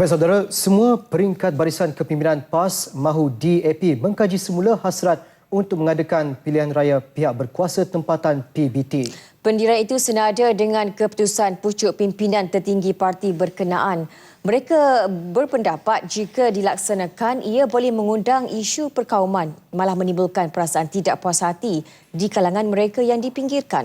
Baik saudara, semua peringkat barisan kepimpinan PAS mahu DAP mengkaji semula hasrat untuk mengadakan pilihan raya pihak berkuasa tempatan PBT. Pendirian itu senada dengan keputusan pucuk pimpinan tertinggi parti berkenaan. Mereka berpendapat jika dilaksanakan ia boleh mengundang isu perkauman malah menimbulkan perasaan tidak puas hati di kalangan mereka yang dipinggirkan.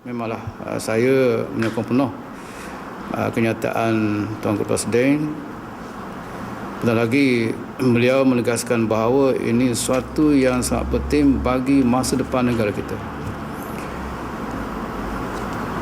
Memanglah uh, saya menyokong penuh uh, kenyataan Tuan Ketua Presiden. Betul lagi beliau menegaskan bahawa ini suatu yang sangat penting bagi masa depan negara kita.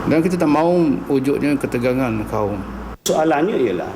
Dan kita tak mahu wujudnya ketegangan kaum. Soalannya ialah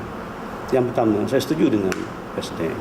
yang pertama, saya setuju dengan Presiden.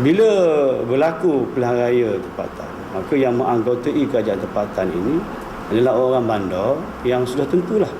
Bila berlaku pilihan raya tempatan, maka yang menganggotai kerajaan tempatan ini adalah orang bandar yang sudah tentulah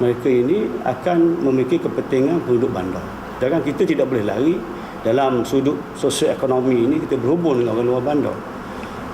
mereka ini akan memiliki kepentingan penduduk bandar. Sedangkan kita tidak boleh lari dalam sudut sosioekonomi ini kita berhubung dengan orang luar bandar.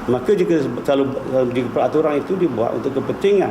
Maka jika selalu di peraturan itu dibuat untuk kepentingan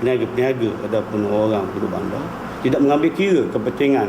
peniaga-peniaga ataupun orang penduduk bandar tidak mengambil kira kepentingan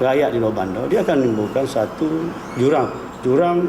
rakyat di luar bandar dia akan menimbulkan satu jurang jurang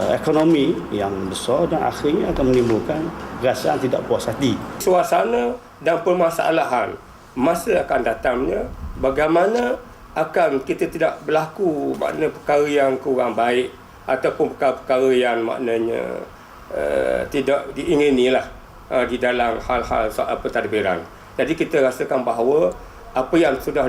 uh, ekonomi yang besar dan akhirnya akan menimbulkan perasaan tidak puas hati suasana dan permasalahan masa akan datangnya bagaimana akan kita tidak berlaku makna perkara yang kurang baik ataupun perkara-perkara yang maknanya uh, tidak diingini lah uh, di dalam hal-hal soal pentadbiran. Jadi kita rasakan bahawa apa yang sudah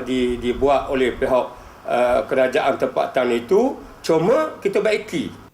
di, dibuat oleh pihak uh, kerajaan tempatan itu cuma kita baiki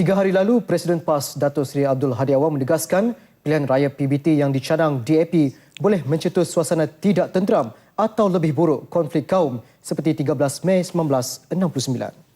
Tiga hari lalu, Presiden PAS Datuk Seri Abdul Hadi Awang menegaskan pilihan raya PBT yang dicadang DAP boleh mencetus suasana tidak tenteram atau lebih buruk konflik kaum seperti 13 Mei 1969.